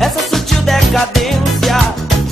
essa sutil decadência.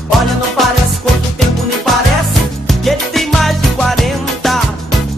Olha, não parece quanto tempo nem parece que ele tem mais de 40.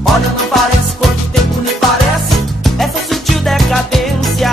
Olha, não parece quanto tempo nem parece essa sutil decadência.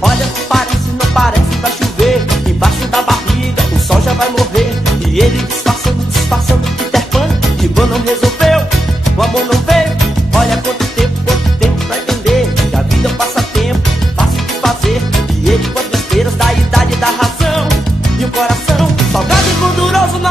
Olha, não parece, não parece, vai chover embaixo da barriga, o sol já vai morrer e ele disfarçando, disfarçando Peter Pan e Van não resolveu, o amor não veio. Olha quanto tempo, quanto tempo pra entender que a vida é um passatempo fácil de fazer e ele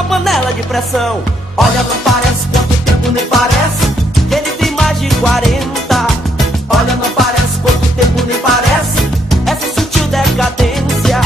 panela de pressão. Olha, não parece, quanto tempo nem parece, que ele tem mais de 40. Olha, não parece, quanto tempo nem parece, essa sutil decadência.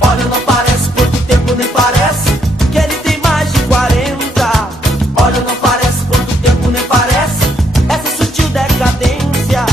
Olha, não parece, quanto tempo nem parece, que ele tem mais de 40. Olha, não parece, quanto tempo nem parece, essa sutil decadência.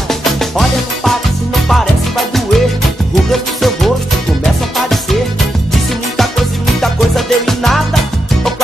Olha, não parece, não parece, vai doer, rugas do seu rosto começam a aparecer. Disse muita coisa e muita coisa deu em nada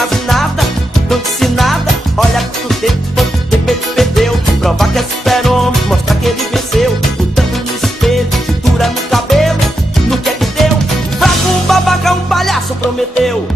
quase nada, não disse nada. Olha quanto tempo, quanto tempo ele perdeu. Provar que é super-homem, mostrar que ele venceu. Lutando no espelho, cintura no cabelo. No que é que deu? Fraco, um babaca, um palhaço prometeu.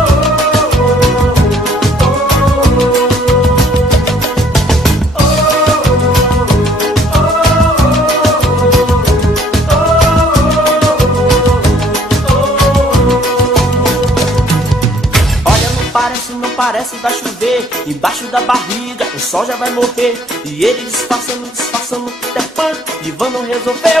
isso não parece vai chover. Embaixo da barriga o sol já vai morrer. E ele disfarçando, disfarçando Peter é Pan Ivan não resolveu,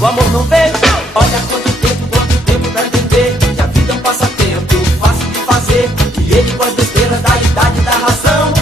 o amor não veio. Olha quanto tempo, quanto tempo vai entender Que a vida é um passatempo fácil de fazer. E ele com as besteiras da idade, da razão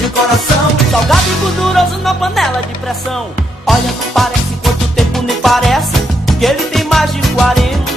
E o coração salgado e gorduroso na panela de pressão. Olha não parece, quanto tempo nem parece Que ele tem mais de 40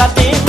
Fíjate